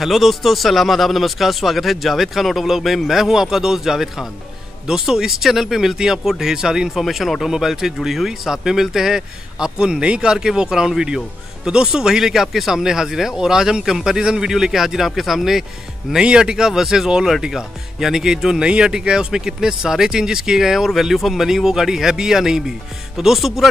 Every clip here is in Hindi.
हेलो दोस्तों, सलाम आदाब, नमस्कार, स्वागत है जावेद खान ऑटो ब्लॉग में। मैं हूँ आपका दोस्त जावेद खान। दोस्तों, इस चैनल पे मिलती है आपको ढेर सारी इन्फॉर्मेशन ऑटोमोबाइल से जुड़ी हुई। साथ में मिलते हैं आपको नई कार के वो क्राउंड वीडियो तो दोस्तों, वही लेके आपके सामने हाजिर है और आज हम कंपैरिजन वीडियो लेके हाजिर हैं आपके सामने नई अर्टिका वर्सेज ऑल अर्टिका यानी कि जो नई अर्टिका है, उसमें कितने सारे चेंजेस किए गए हैं और वैल्यू फॉर मनी वो गाड़ी है भी या नहीं भी। तो दोस्तों, पूरा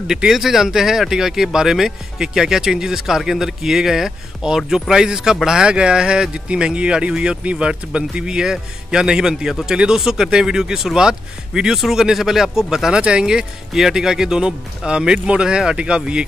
डिटेल से जानते हैं अर्टिका के बारे में कि क्या क्या चेंजेस इस कार के अंदर किए गए हैं और जो प्राइस इसका बढ़ाया गया है, जितनी महँगी गाड़ी हुई है, उतनी वर्थ बनती भी है या नहीं बनती है। तो चलिए दोस्तों, करते हैं वीडियो की शुरुआत। वीडियो शुरू करने से पहले आपको बताना चाहेंगे ये अर्टिका के दोनों मिड मॉडल है अर्टिका वी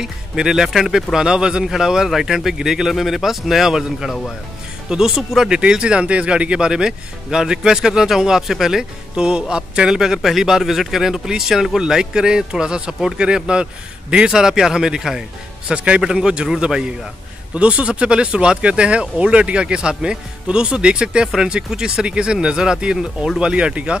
मेरे लेफ़्ट हैंड पे पुराना वर्जन खड़ा हुआ है राइट हैंड पे ग्रे कलर में मेरे पास नया वर्जन खड़ा हुआ है। तो दोस्तों, पूरा डिटेल से जानते हैं इस गाड़ी के बारे में। रिक्वेस्ट करना चाहूँगा आपसे पहले तो आप चैनल पे अगर पहली बार विज़िट करें तो प्लीज़ चैनल को लाइक करें, थोड़ा सा सपोर्ट करें, अपना ढेर सारा प्यार हमें दिखाएँ। सब्सक्राइब बटन को ज़रूर दबाइएगा। तो दोस्तों, सबसे पहले शुरुआत करते हैं ओल्ड अर्टिका के साथ में। तो दोस्तों, देख सकते हैं फ्रंट से कुछ इस तरीके से नज़र आती है ओल्ड वाली अर्टिका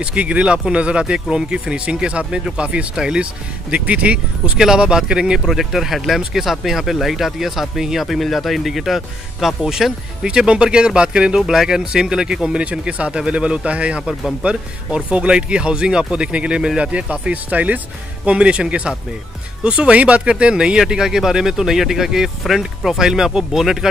इसकी ग्रिल आपको नज़र आती है क्रोम की फिनिशिंग के साथ में, जो काफ़ी स्टाइलिश दिखती थी। उसके अलावा बात करेंगे प्रोजेक्टर हेडलैम्प्स के साथ में, यहाँ पे लाइट आती है, साथ में ही यहाँ पे मिल जाता है इंडिकेटर का पोर्शन नीचे बंपर की अगर बात करें तो ब्लैक एंड सेम कलर के कॉम्बिनेशन के साथ अवेलेबल होता है यहाँ पर बंपर और फोग लाइट की हाउसिंग आपको देखने के लिए मिल जाती है, काफ़ी स्टाइलिश कॉम्बिनेशन के साथ में। दोस्तों, वही बात करते हैं नई अर्टिका के बारे में। तो नई अर्टिका के फ्रंट प्रोफ़ाइल में आपको बोनेट का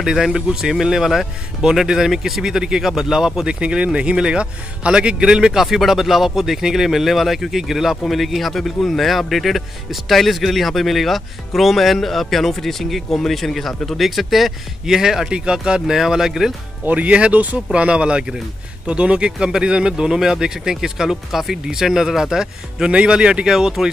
डिज़ाइन बिल्कुल सेम मिलने वाला है। बोनेट डिज़ाइन में किसी भी तरीके का बदलाव आपको देखने के लिए नहीं मिलेगा। हालाँकि ग्रिल में काफ़ी बड़ा बदलाव आपको देखने के लिए मिलने वाला है, क्योंकि ग्रिल आपको मिलेगी यहाँ पे बिल्कुल नया अपडेटेड स्टाइलिश ग्रिल यहाँ पे मिलेगा क्रोम एंड पियानो फिनिशिंग की कॉम्बिनेशन के साथ में। तो देख सकते हैं, ये है अर्टिका का नया वाला ग्रिल और ये है दोस्तों पुराना वाला ग्रिल। तो दोनों के कंपैरिजन में दोनों में आप देख सकते हैं किसका लुक काफ़ी डिसेंट नज़र आता है। जो नई वाली अर्टिका है, वो थोड़ी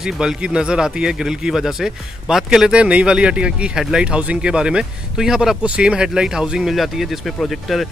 सी बल्कि नज़र आती है ग्रिल की वजह से। बात कर लेते हैं नई वाली अर्टिका की हेडलाइट हाउसिंग के बारे में। तो यहाँ पर आपको सेम हेडलाइट हाउसिंग मिल जाती है, जिसमें प्रोजेक्टर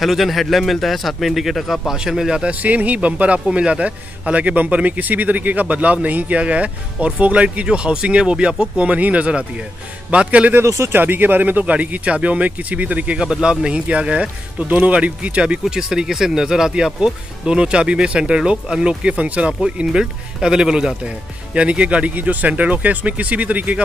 हेलोजन हेडलैम्प मिलता है, साथ में इंडिकेटर का पार्शल मिल जाता है। सेम ही बम्पर आपको मिल जाता है। हालाँकि बम्पर में किसी भी तरीके का बदलाव नहीं किया गया है और फोक लाइट की जो हाउसिंग है, वो भी आपको कॉमन ही नज़र आती है। बात कर लेते हैं दोस्तों, चाबी के बारे में। तो गाड़ी की चाबियों में किसी भी तरीके का बदलाव नहीं किया गया है। तो दोनों गाड़ी की चाबी कुछ इस तरीके से नज़र आती है आपको। दोनों चाबी में सेंटर लॉक अनलॉक के फ़ंक्शन आपको इनबिल्ट अवेलेबल हो जाते हैं। यानी कि गाड़ी की जो सेंटर लॉक है, उसमें किसी भी तरीके का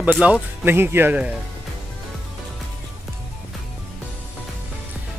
बदलाव नहीं किया गया है।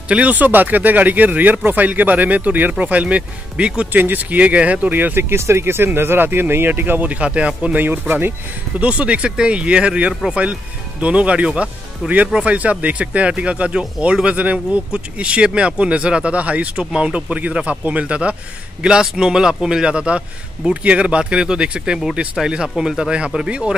चलिए दोस्तों, बात करते हैं गाड़ी के रियर प्रोफ़ाइल के बारे में। तो रियर प्रोफ़ाइल में भी कुछ चेंजेस किए गए हैं। तो रियर से किस तरीके से नज़र आती है नई अटिका वो दिखाते हैं आपको, नई और पुरानी। तो दोस्तों, देख सकते हैं, ये है रियर प्रोफ़ाइल दोनों गाड़ियों का। तो रियर प्रोफ़ाइल से आप देख सकते हैं अर्टिका का जो ओल्ड वर्जन है, वो कुछ इस शेप में आपको नज़र आता था। हाई स्टॉप माउंट ऊपर की तरफ़ आपको मिलता था। ग्लास नॉर्मल आपको मिल जाता था। बूट की अगर बात करें तो देख सकते हैं बूट स्टाइलिश आपको मिलता था यहाँ पर भी। और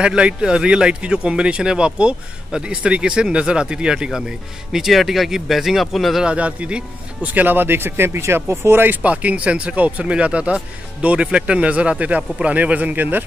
हेडलाइट रियल लाइट की जो कॉम्बिनेशन है, वो आपको इस तरीके से नज़र आती थी अर्टिका में। नीचे अर्टिका की बैजिंग आपको नज़र आ जाती थी। उसके अलावा देख सकते हैं पीछे आपको फोर आइस पार्किंग सेंसर का ऑप्शन मिल जाता था। दो रिफ्लेक्टर नज़र आते थे आपको पुराने वर्जन के अंदर।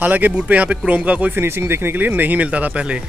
हालाँकि बूट पे यहाँ पे क्रोम का कोई फिनिशिंग देखने के लिए नहीं मिलता था पहले।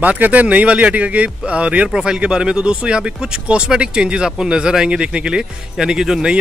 बात करते हैं नई वाली अटिका के रियर प्रोफ़ाइल के बारे में। तो दोस्तों, यहाँ पे कुछ कॉस्मेटिक चेंजेस आपको नज़र आएँगे देखने के लिए। यानी कि जो नई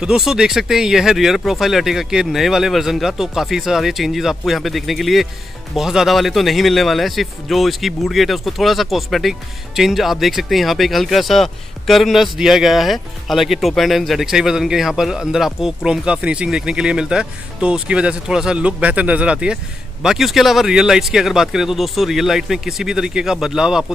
तो दोस्तों, देख सकते हैं, यह है रियर प्रोफ़ाइल अर्टिका के नए वाले वर्जन का। तो काफ़ी सारे चेंजेस आपको यहाँ पे देखने के लिए बहुत ज़्यादा वाले तो नहीं मिलने वाले हैं। सिर्फ़ जो इसकी बूट गेट है, उसको थोड़ा सा कॉस्मेटिक चेंज आप देख सकते हैं। यहाँ पे एक हल्का सा कर्वनेस दिया गया है। हालाँकि top end and Z version के यहाँ पर अंदर आपको क्रोम का फिनिशिंग देखने के लिए मिलता है। तो उसकी वजह से थोड़ा सा लुक बेहतर नज़र आती है। बाकी उसके अलावा रियल लाइट्स की अगर बात करें तो दोस्तों रियल लाइट में किसी भी तरीके का बदलाव आपको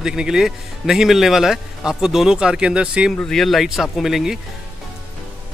देखने के लिए नहीं मिलने वाला है। आपको दोनों कार के अंदर सेम रियल लाइट्स आपको मिलेंगी।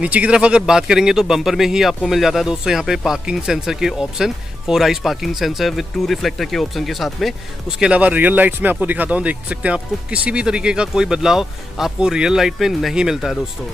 नीचे की तरफ़ अगर बात करेंगे तो बम्पर में ही आपको मिल जाता है दोस्तों, यहाँ पे पार्किंग सेंसर के option four eyes parking sensor with two reflector के ऑप्शन के साथ में। उसके अलावा रियल लाइट्स में आपको दिखाता हूँ, देख सकते हैं आपको किसी भी तरीके का कोई बदलाव आपको रियल लाइट में नहीं मिलता है दोस्तों।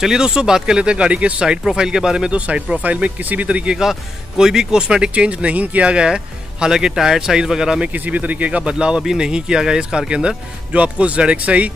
चलिए दोस्तों, बात कर लेते हैं गाड़ी के साइड प्रोफ़ाइल के बारे में। तो साइड प्रोफ़ाइल में किसी भी तरीके का कोई भी कॉस्मेटिक चेंज नहीं किया गया है। हालाँकि टायर साइज़ वगैरह में किसी भी तरीके का बदलाव अभी नहीं किया गया है इस कार के अंदर, जो आपको जेड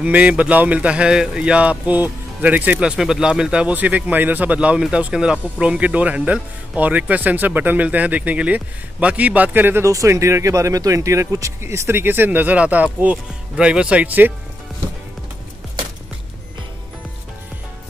में बदलाव मिलता है या आपको जेड एक्स प्लस में बदलाव मिलता है। वो सिर्फ़ एक माइनर सा बदलाव मिलता है। उसके अंदर आपको क्रोम के डोर हैंडल और रिक्वेस्ट सेंसर बटन मिलते हैं देखने के लिए। बाकी बात कर लेते हैं दोस्तों इंटीरियर के बारे में तो इंटीरियर कुछ इस तरीके से नज़र आता है आपको ड्राइवर साइड से।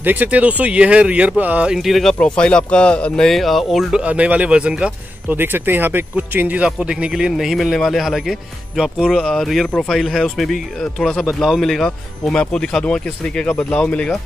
देख सकते हैं दोस्तों, ये है रियर इंटीरियर का प्रोफ़ाइल आपका नए ओल्ड नए वाले वर्जन का। तो देख सकते हैं यहाँ पे कुछ चेंजेस आपको देखने के लिए नहीं मिलने वाले हालाँकि जो आपको रियर प्रोफ़ाइल है, उसमें भी थोड़ा सा बदलाव मिलेगा। वो मैं आपको दिखा दूँगा किस तरीके का बदलाव मिलेगा।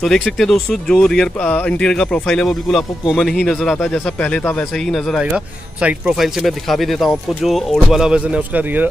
तो देख सकते हैं दोस्तों, जो रियर इंटीरियर का प्रोफ़ाइल है, वो बिल्कुल आपको कॉमन ही नज़र आता है। जैसा पहले था, वैसा ही नज़र आएगा। साइड प्रोफ़ाइल से मैं दिखा भी देता हूँ आपको, जो ओल्ड वाला वर्जन है, उसका रियर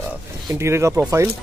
इंटीरियर का प्रोफ़ाइल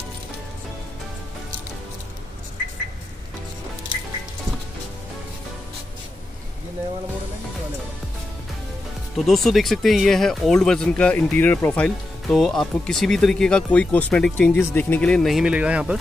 तो दोस्तों देख सकते हैं, ये है ओल्ड वर्जन का इंटीरियर प्रोफ़ाइल तो आपको किसी भी तरीके का कोई कॉस्मेटिक चेंजेस देखने के लिए नहीं मिलेगा यहाँ पर।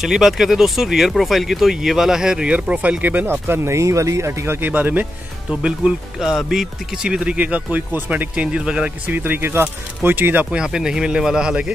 चलिए बात करते हैं दोस्तों रियर प्रोफ़ाइल की। तो ये वाला है रियर प्रोफ़ाइल केबन आपका नई वाली अर्टिका के बारे में। तो बिल्कुल भी किसी भी तरीके का कोई कॉस्मेटिक चेंजेस वगैरह, किसी भी तरीके का कोई चीज़ आपको यहाँ पे नहीं मिलने वाला हालाँकि।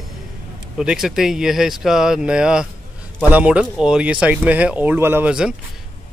तो देख सकते हैं, ये है इसका नया वाला मॉडल और ये साइड में है ओल्ड वाला वर्जन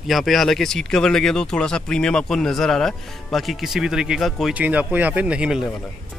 यहाँ पे हालाँकि सीट कवर लगे तो थोड़ा सा प्रीमियम आपको नज़र आ रहा है। बाकी किसी भी तरीके का कोई चेंज आपको यहाँ पे नहीं मिलने वाला है।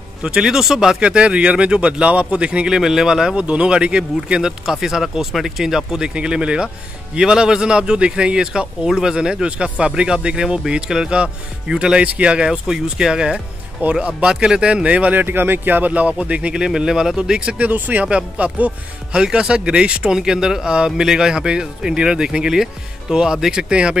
तो चलिए दोस्तों, बात करते हैं रियर में जो बदलाव आपको देखने के लिए मिलने वाला है। वो दोनों गाड़ी के बूट के अंदर काफ़ी सारा कॉस्मेटिक चेंज आपको देखने के लिए मिलेगा। ये वाला वर्जन आप जो देख रहे हैं, ये इसका ओल्ड वर्जन है। जो इसका फैब्रिक आप देख रहे हैं, वो बेज कलर का यूटिलाइज किया गया है, उसको यूज़ किया गया है। और अब बात कर लेते हैं नए वाले अर्टिका में क्या बदलाव आपको देखने के लिए मिलने वाला है। तो देख सकते हैं दोस्तों यहाँ पे आप, आपको हल्का सा ग्रे स्टोन के अंदर आ, मिलेगा यहाँ पे इंटीरियर देखने के लिए। तो आप देख सकते हैं यहाँ पे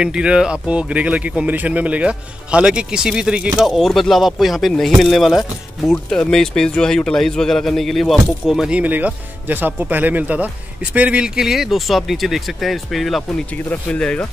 इंटीरियर आपको ग्रे कलर के कॉम्बिनेशन में मिलेगा। हालाँकि किसी भी तरीके का और बदलाव आपको यहाँ पे नहीं मिलने वाला है। बूट में स्पेस जो है यूटिलाइज वगैरह करने के लिए वो आपको कॉमन ही मिलेगा जैसा आपको पहले मिलता था। स्पेयर व्हील के लिए दोस्तों आप नीचे देख सकते हैं स्पेयर व्हील आपको नीचे की तरफ़ मिल जाएगा।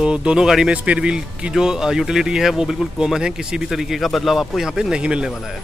तो दोनों गाड़ी में स्पेयर व्हील की जो यूटिलिटी है, वो बिल्कुल कॉमन है। किसी भी तरीके का बदलाव आपको यहाँ पे नहीं मिलने वाला है।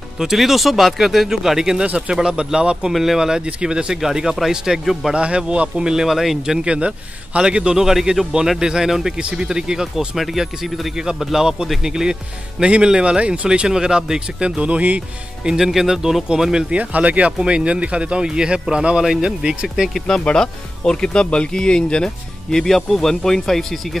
तो चलिए दोस्तों, बात करते हैं जो गाड़ी के अंदर सबसे बड़ा बदलाव आपको मिलने वाला है, जिसकी वजह से गाड़ी का प्राइस टैग जो बड़ा है, वो आपको मिलने वाला है इंजन के अंदर। हालाँकि दोनों गाड़ी के जो बोनट डिज़ाइन है, उन पर किसी भी तरीके का कॉस्मेटिक या किसी भी तरीके का बदलाव आपको देखने के लिए नहीं मिलने वाला है। इंसुलेशन वगैरह आप देख सकते हैं, दोनों ही इंजन के अंदर दोनों कॉमन मिलती हैं। हालाँकि आपको मैं इंजन दिखा देता हूँ, ये है पुराना वाला इंजन देख सकते हैं कितना बड़ा और कितना बल्कि ये इंजन है। ये भी आपको 1.5 सीसी के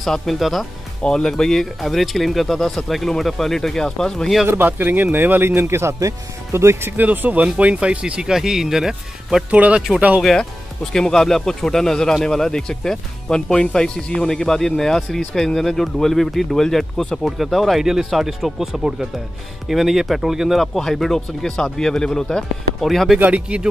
साथ मिलता था। और लगभग ये एवरेज क्लेम करता था 17 किलोमीटर पर लीटर के आसपास। वहीं अगर बात करेंगे नए वाले इंजन के साथ में तो देख सकते हैं दोस्तों 1.5 सीसी का ही इंजन है बट थोड़ा सा छोटा हो गया है। उसके मुकाबले आपको छोटा नज़र आने वाला है, देख सकते हैं। 1.5 सीसी होने के बाद ये नया सीरीज़ का इंजन है, जो डुअल वीवीटी डुअल जेट को सपोर्ट करता है और आइडियल स्टार्ट स्टॉप को सपोर्ट करता है। इवन ये पेट्रोल के अंदर आपको हाइब्रिड ऑप्शन के साथ भी अवेलेबल होता है। और यहाँ पे गाड़ी की जो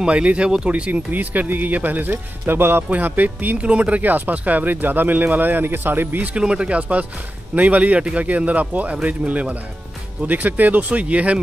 माइलेज है, वो थोड़ी सी इंक्रीज़ कर दी गई है पहले से। लगभग आपको यहाँ पे तीन किलोमीटर के आसपास का एवरेज ज़्यादा मिलने वाला है, यानी कि साढ़े बीस किलोमीटर के आसपास नई वाली अर्टिका के अंदर आपको एवरेज मिलने वाला है। तो देख सकते हैं दोस्तों, ये है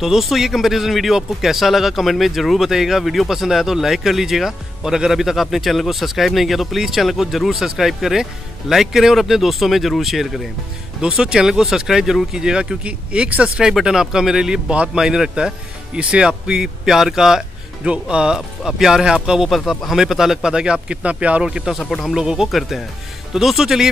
तो दोस्तों, ये कंपैरिजन वीडियो आपको कैसा लगा कमेंट में ज़रूर बताइएगा। वीडियो पसंद आया तो लाइक कर लीजिएगा। और अगर अभी तक आपने चैनल को सब्सक्राइब नहीं किया तो प्लीज़ चैनल को ज़रूर सब्सक्राइब करें लाइक करें और अपने दोस्तों में ज़रूर शेयर करें। दोस्तों चैनल को सब्सक्राइब ज़रूर कीजिएगा, क्योंकि एक सब्सक्राइब बटन आपका मेरे लिए बहुत मायने रखता है। इससे आपकी प्यार का जो प्यार है आपका, वो पता, हमें पता लग पाता है कि आप कितना प्यार और कितना सपोर्ट हम लोगों को करते हैं। तो दोस्तों, चलिए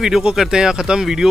वीडियो को करते हैं ख़त्म। वीडियो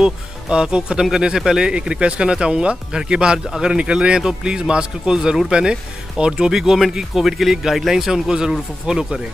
को ख़त्म करने से पहले एक रिक्वेस्ट करना चाहूँगा। घर के बाहर अगर निकल रहे हैं तो प्लीज़ मास्क को ज़रूर पहने और जो भी गवर्नमेंट की कोविड के लिए गाइडलाइंस हैं, उनको ज़रूर फॉलो करें।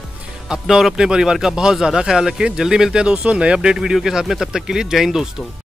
अपना और अपने परिवार का बहुत ज़्यादा ख्याल रखें। जल्दी मिलते हैं दोस्तों, नए अपडेट वीडियो के साथ में। तब तक के लिए जय हिंद दोस्तों।